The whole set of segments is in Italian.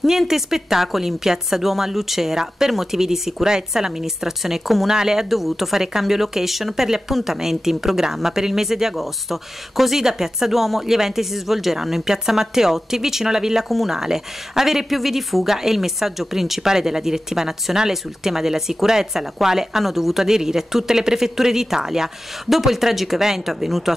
Niente spettacoli in piazza Duomo a Lucera. Per motivi di sicurezza l'amministrazione comunale ha dovuto fare cambio location per gli appuntamenti in programma per il mese di agosto. Così da piazza Duomo gli eventi si svolgeranno in piazza Matteotti vicino alla villa comunale. Avere più vie di fuga è il messaggio principale della direttiva nazionale sul tema della sicurezza alla quale hanno dovuto aderire tutte le prefetture d'Italia. Dopo il tragico evento avvenuto a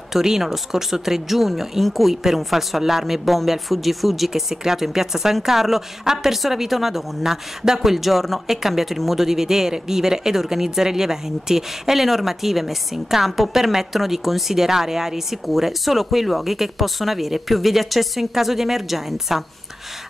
Torino lo scorso 3 giugno in cui per un falso allarme bombe al Fuggi Fuggi che si è creato in piazza San Carlo ha perso la vita una donna. Da quel giorno è cambiato il modo di vedere, vivere ed organizzare gli eventi e le normative messe in campo permettono di considerare aree sicure solo quei luoghi che possono avere più vie di accesso in caso di emergenza.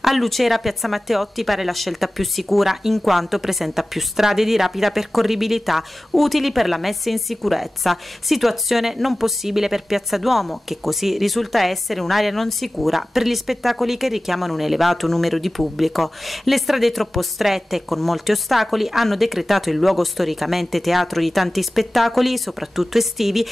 A Lucera Piazza Matteotti pare la scelta più sicura in quanto presenta più strade di rapida percorribilità utili per la messa in sicurezza, situazione non possibile per Piazza Duomo che così risulta essere un'area non sicura per gli spettacoli che richiamano un elevato numero di pubblico. Le strade troppo strette e con molti ostacoli hanno decretato il luogo storicamente teatro di tanti spettacoli, soprattutto estivi,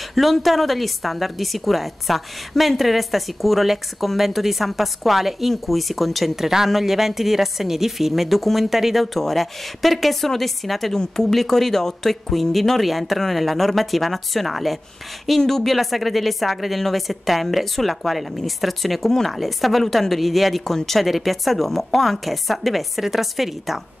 lontano dagli standard di sicurezza, mentre resta sicuro l'ex convento di San Pasquale in cui si concentreranno gli eventi di rassegne di film e documentari d'autore, perché sono destinate ad un pubblico ridotto e quindi non rientrano nella normativa nazionale. In dubbio la Sagra delle Sagre del 9 settembre, sulla quale l'amministrazione comunale sta valutando l'idea di concedere Piazza Duomo o anch'essa deve essere trasferita.